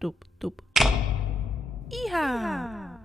tup, tup. Iha!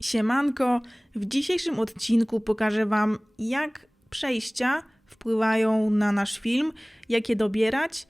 Siemanko, w dzisiejszym odcinku pokażę Wam, jak przejścia wpływają na nasz film, jak je dobierać,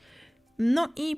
no i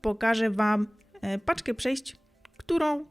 pokażę Wam e, paczkę przejść, którą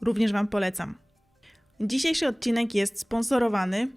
również Wam polecam. Dzisiejszy odcinek jest sponsorowany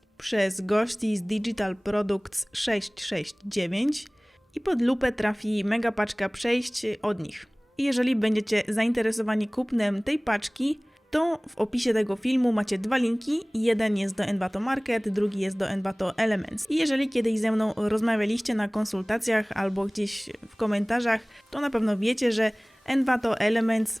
przez gości z Digital Products 669 i pod lupę trafi mega paczka przejść od nich. I jeżeli będziecie zainteresowani kupnem tej paczki, to w opisie tego filmu macie dwa linki. Jeden jest do Envato Market, drugi jest do Envato Elements. I jeżeli kiedyś ze mną rozmawialiście na konsultacjach albo gdzieś w komentarzach, to na pewno wiecie, że Envato Elements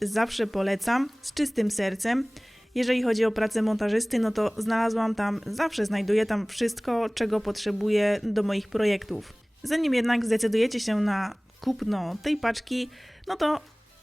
zawsze polecam z czystym sercem. Jeżeli chodzi o pracę montażysty, no to znalazłam tam, zawsze znajduję tam wszystko, czego potrzebuję do moich projektów. Zanim jednak zdecydujecie się na kupno tej paczki, no to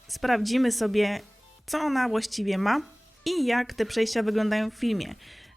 sprawdzimy sobie, co ona właściwie ma i jak te przejścia wyglądają w filmie.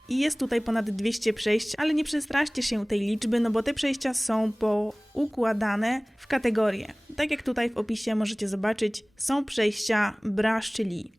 I jest tutaj ponad 200 przejść, ale nie przestraszcie się tej liczby, no bo te przejścia są poukładane w kategorie. Tak jak tutaj w opisie możecie zobaczyć, są przejścia brush, czyli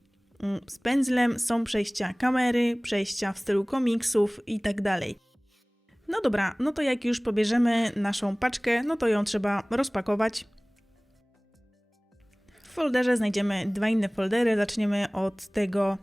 mm, z pędzlem, są przejścia kamery, przejścia w stylu komiksów i tak dalej. No dobra, no to jak już pobierzemy naszą paczkę, no to ją trzeba rozpakować. W folderze znajdziemy dwa inne foldery. Zaczniemy od tego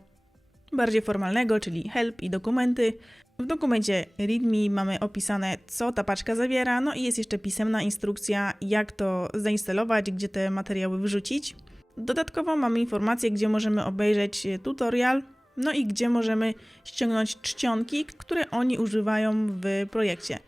bardziej formalnego, czyli help i dokumenty. W dokumencie README mamy opisane, co ta paczka zawiera, no i jest jeszcze pisemna instrukcja, jak to zainstalować, gdzie te materiały wyrzucić. Dodatkowo mamy informację, gdzie możemy obejrzeć tutorial, no i gdzie możemy ściągnąć czcionki, które oni używają w projekcie.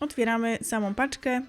Otwieramy samą paczkę,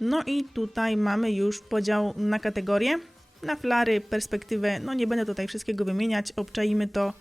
no i tutaj mamy już podział na kategorie. Na flary, perspektywę, no nie będę tutaj wszystkiego wymieniać, obczaimy to,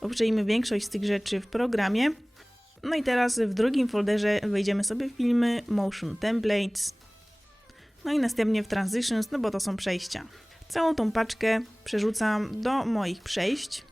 obczaimy większość z tych rzeczy w programie. No i teraz w drugim folderze wejdziemy sobie filmy, motion templates, no i następnie w transitions, no bo to są przejścia. Całą tą paczkę przerzucam do moich przejść.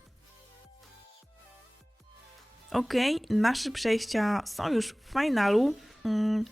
Ok, nasze przejścia są już w finalu. Mm,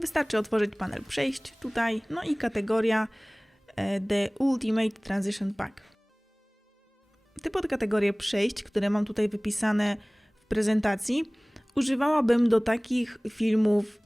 Wystarczy otworzyć panel przejść tutaj, no i kategoria e, The Ultimate Transition Pack. Te podkategorie przejść, które mam tutaj wypisane w prezentacji, używałabym do takich filmów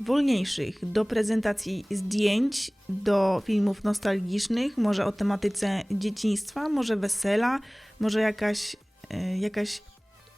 wolniejszych, do prezentacji zdjęć, do filmów nostalgicznych, może o tematyce dzieciństwa, może wesela, może jakaś, e, jakaś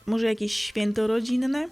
może jakieś święto rodzinne,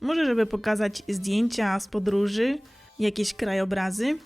może żeby pokazać zdjęcia z podróży, jakieś krajobrazy.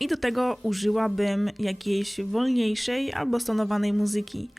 I do tego użyłabym jakiejś wolniejszej albo stonowanej muzyki.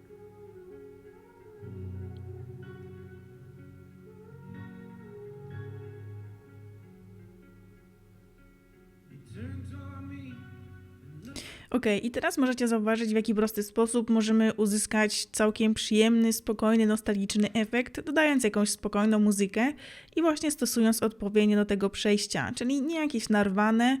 Ok, i teraz możecie zauważyć, w jaki prosty sposób możemy uzyskać całkiem przyjemny, spokojny, nostalgiczny efekt, dodając jakąś spokojną muzykę i właśnie stosując odpowiednio do tego przejścia, czyli nie jakieś narwane,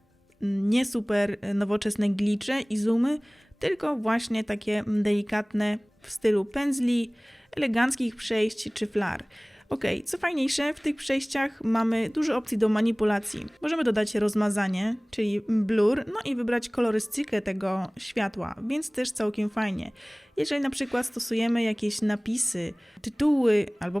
nie super nowoczesne glicze i zoomy, tylko właśnie takie delikatne w stylu pędzli, eleganckich przejść czy flar. Ok, co fajniejsze, w tych przejściach mamy dużo opcji do manipulacji. Możemy dodać rozmazanie, czyli blur, no i wybrać kolorystykę tego światła, więc też całkiem fajnie. Jeżeli na przykład stosujemy jakieś napisy, tytuły albo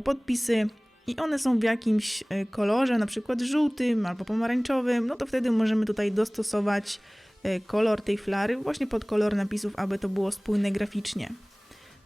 podpisy, i one są w jakimś e, kolorze, na przykład żółtym albo pomarańczowym, no to wtedy możemy tutaj dostosować e, kolor tej flary właśnie pod kolor napisów, aby to było spójne graficznie.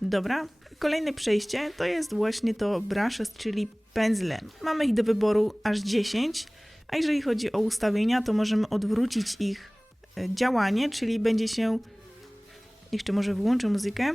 Dobra, kolejne przejście to jest właśnie to brushes, czyli pędzle. Mamy ich do wyboru aż 10, a jeżeli chodzi o ustawienia, to możemy odwrócić ich e, działanie, czyli będzie się. Jeszcze może wyłączę muzykę.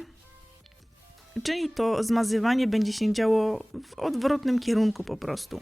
Czyli to zmazywanie będzie się działo w odwrotnym kierunku po prostu.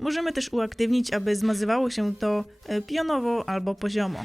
Możemy też uaktywnić, aby zmazywało się to e, pionowo albo poziomo.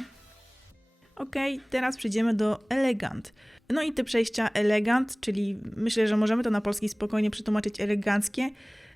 Ok, teraz przejdziemy do elegant. No i te przejścia elegant, czyli myślę, że możemy to na polski spokojnie przetłumaczyć eleganckie,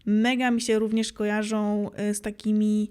mega mi się również kojarzą e, z takimi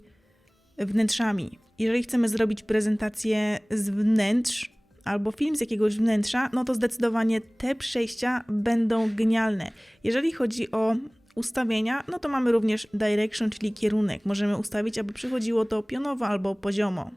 wnętrzami. Jeżeli chcemy zrobić prezentację z wnętrz, albo film z jakiegoś wnętrza, no to zdecydowanie te przejścia będą genialne. Jeżeli chodzi o ustawienia, no to mamy również direction, czyli kierunek. Możemy ustawić, aby przychodziło to pionowo albo poziomo.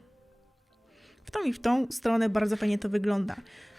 W tą i w tą stronę bardzo fajnie to wygląda.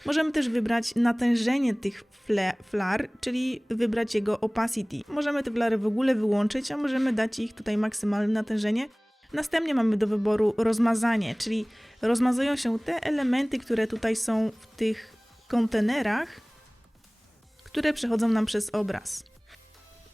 Możemy też wybrać natężenie tych fle, flar, czyli wybrać jego opacity. Możemy te flary w ogóle wyłączyć, a możemy dać ich tutaj maksymalne natężenie. Następnie mamy do wyboru rozmazanie, czyli rozmazują się te elementy, które tutaj są w tych kontenerach, które przechodzą nam przez obraz.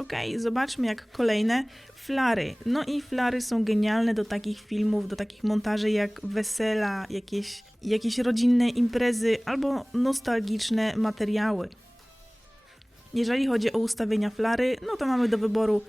Ok, zobaczmy jak kolejne flary. No i flary są genialne do takich filmów, do takich montaży jak wesela, jakieś, jakieś rodzinne imprezy albo nostalgiczne materiały. Jeżeli chodzi o ustawienia flary, no to mamy do wyboru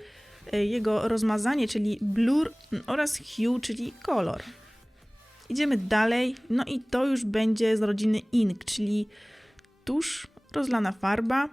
e, jego rozmazanie, czyli blur oraz hue, czyli kolor. Idziemy dalej, no i to już będzie z rodziny ink, czyli tusz, rozlana farba,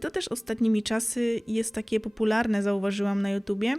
to też ostatnimi czasy jest takie popularne, zauważyłam na YouTubie.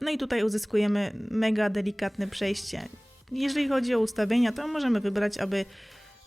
No i tutaj uzyskujemy mega delikatne przejście. Jeżeli chodzi o ustawienia, to możemy wybrać, aby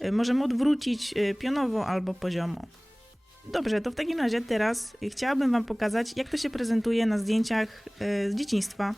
y, możemy odwrócić y, pionowo albo poziomo. Dobrze, to w takim razie teraz chciałabym Wam pokazać, jak to się prezentuje na zdjęciach y, z dzieciństwa.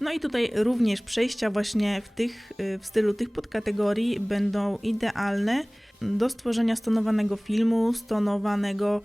No i tutaj również przejścia właśnie w, tych, w stylu tych podkategorii będą idealne do stworzenia stonowanego filmu, stonowanego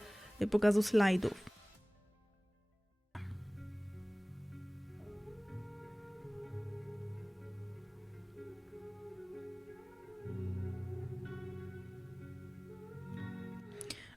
pokazu slajdów.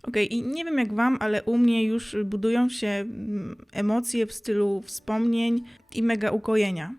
Ok, i nie wiem jak Wam, ale u mnie już budują się mm, emocje w stylu wspomnień i mega ukojenia.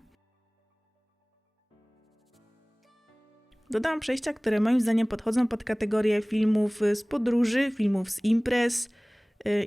Dodałam przejścia, które moim zdaniem podchodzą pod kategorię filmów z podróży, filmów z imprez,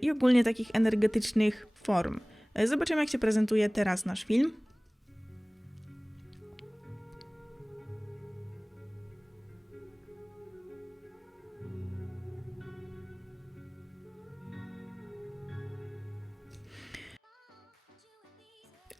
i ogólnie takich energetycznych form. E, zobaczymy, jak się prezentuje teraz nasz film.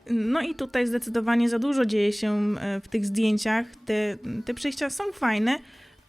No i tutaj zdecydowanie za dużo dzieje się e, w tych zdjęciach. Te, te przejścia są fajne,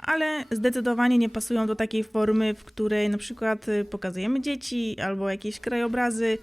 ale zdecydowanie nie pasują do takiej formy, w której na przykład y, pokazujemy dzieci albo jakieś krajobrazy.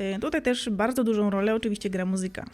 Y, tutaj też bardzo dużą rolę oczywiście gra muzyka.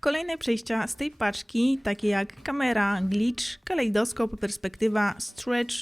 Kolejne przejścia z tej paczki, takie jak kamera, glitch, kalejdoskop, perspektywa, stretch,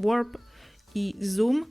warp i zoom,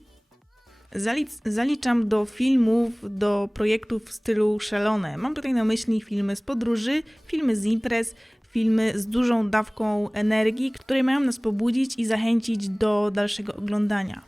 zaliczam do filmów, do projektów w stylu szalone. Mam tutaj na myśli filmy z podróży, filmy z imprez, filmy z dużą dawką energii, które mają nas pobudzić i zachęcić do dalszego oglądania.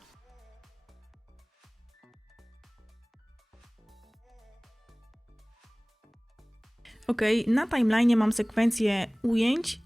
Ok, na timeline mam sekwencję ujęć,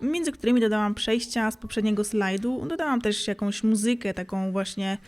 między którymi dodałam przejścia z poprzedniego slajdu. Dodałam też jakąś muzykę, taką właśnie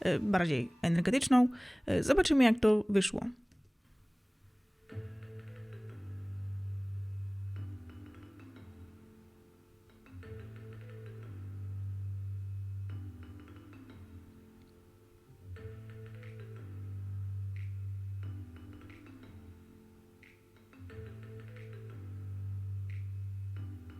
e, bardziej energetyczną. E, zobaczymy, jak to wyszło.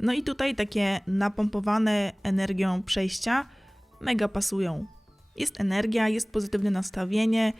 No i tutaj takie napompowane energią przejścia mega pasują. Jest energia, jest pozytywne nastawienie,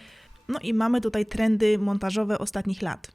no i mamy tutaj trendy montażowe ostatnich lat.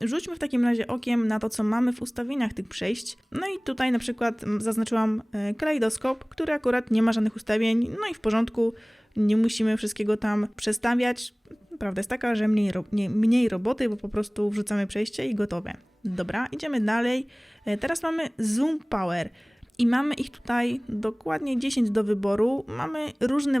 Rzućmy w takim razie okiem na to, co mamy w ustawieniach tych przejść. No i tutaj na przykład zaznaczyłam e, kalejdoskop, który akurat nie ma żadnych ustawień, no i w porządku, nie musimy wszystkiego tam przestawiać. Prawda jest taka, że mniej, ro nie, mniej roboty, bo po prostu wrzucamy przejście i gotowe. Dobra, idziemy dalej. E, teraz mamy Zoom Power. I mamy ich tutaj dokładnie 10 do wyboru. Mamy różne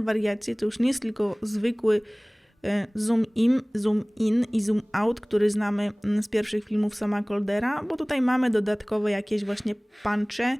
wariacje, to już nie jest tylko zwykły e, zoom in, zoom in i zoom out, który znamy mm, z pierwszych filmów sama Coldera, bo tutaj mamy dodatkowe jakieś właśnie punche,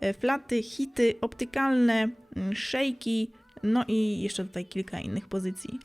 e, flaty, hity, optykalne, mm, shake'i, no i jeszcze tutaj kilka innych pozycji.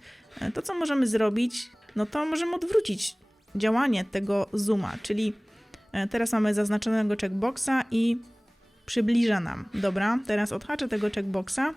To co możemy zrobić, no to możemy odwrócić działanie tego zooma, czyli e, teraz mamy zaznaczonego checkboxa i przybliża nam. Dobra, teraz odhaczę tego checkboxa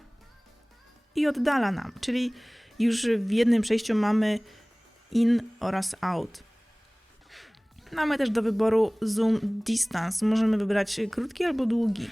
i oddala nam, czyli już w jednym przejściu mamy in oraz out. Mamy też do wyboru zoom distance. Możemy wybrać krótki albo długi.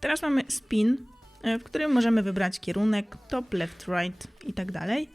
Teraz mamy spin, e, w którym możemy wybrać kierunek, top, left, right i tak dalej.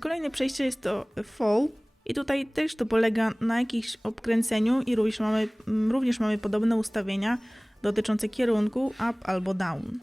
Kolejne przejście jest to fall i tutaj też to polega na jakimś obkręceniu i również mamy, mm, również mamy podobne ustawienia dotyczące kierunku up albo down.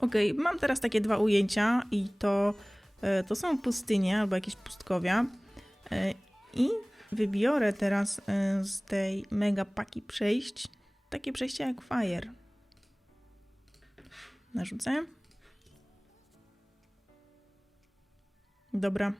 Ok, mam teraz takie dwa ujęcia i to, e, to są pustynie albo jakieś pustkowia E, i wybiorę teraz e, z tej mega paki przejść takie przejście jak Fire. Narzucę. Dobra.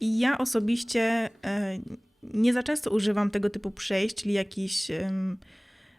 I ja osobiście e, nie za często używam tego typu przejść, czyli jakichś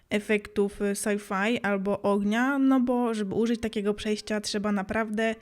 efektów e, sci-fi albo ognia, no bo żeby użyć takiego przejścia trzeba naprawdę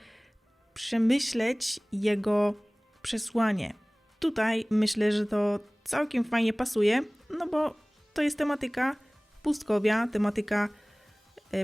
przemyśleć jego przesłanie. Tutaj myślę, że to całkiem fajnie pasuje, no bo to jest tematyka pustkowia, tematyka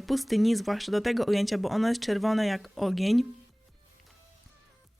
pustyni, zwłaszcza do tego ujęcia, bo ono jest czerwone jak ogień.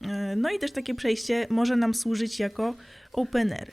E, No i też takie przejście może nam służyć jako opener.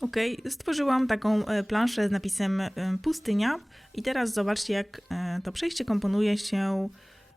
Ok, stworzyłam taką e, planszę z napisem e, pustynia i teraz zobaczcie jak e, to przejście komponuje się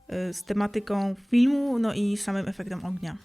e, z tematyką filmu, no i samym efektem ognia.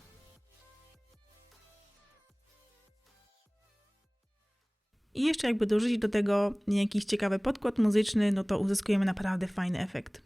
I jeszcze jakby dorzucić do tego jakiś ciekawy podkład muzyczny, no to uzyskujemy naprawdę fajny efekt.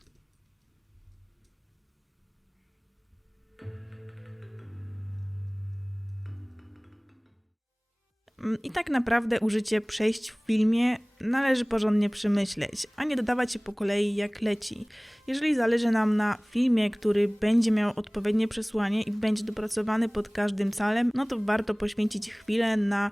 Mm, I tak naprawdę użycie przejść w filmie należy porządnie przemyśleć, a nie dodawać się po kolei jak leci. Jeżeli zależy nam na filmie, który będzie miał odpowiednie przesłanie i będzie dopracowany pod każdym calem, no to warto poświęcić chwilę na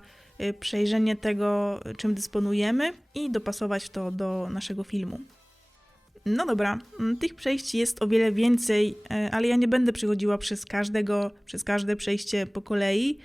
przejrzenie tego, czym dysponujemy i dopasować to do naszego filmu. No dobra, mm, tych przejść jest o wiele więcej, e, ale ja nie będę przechodziła przez każdego, przez każde przejście po kolei.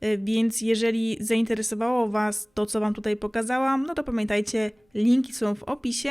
E, Więc jeżeli zainteresowało Was to, co Wam tutaj pokazałam, no to pamiętajcie, linki są w opisie.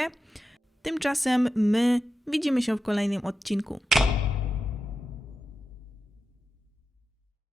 Tymczasem my widzimy się w kolejnym odcinku.